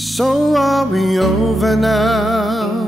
So are we over now?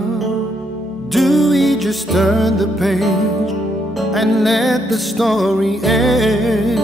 Do we just turn the page and let the story end?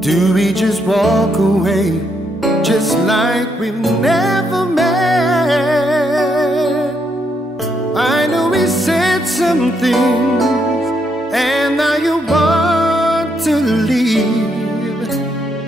Do we just walk away just like we've never met? I know we said some things and now you want to leave,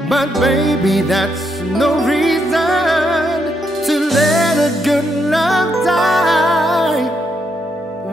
but baby, that's no reason to let a good love die.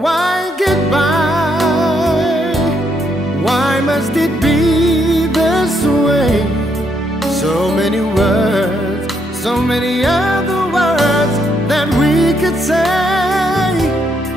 Why goodbye? Why must it be this way? So many words, so many other words that we could say.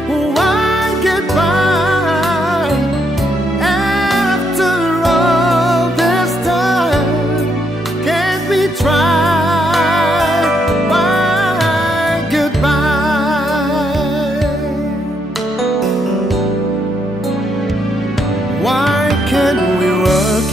Why goodbye?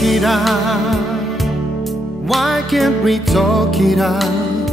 it out? Why can't we talk it out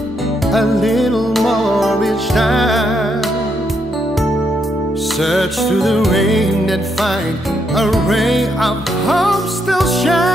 a little more each time? Search through the rain and find a ray of hope still shining.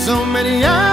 So many eyes.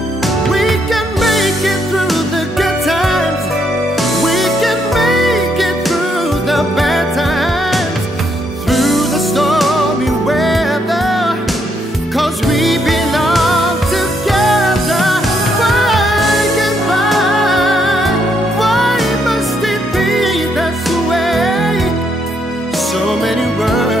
world.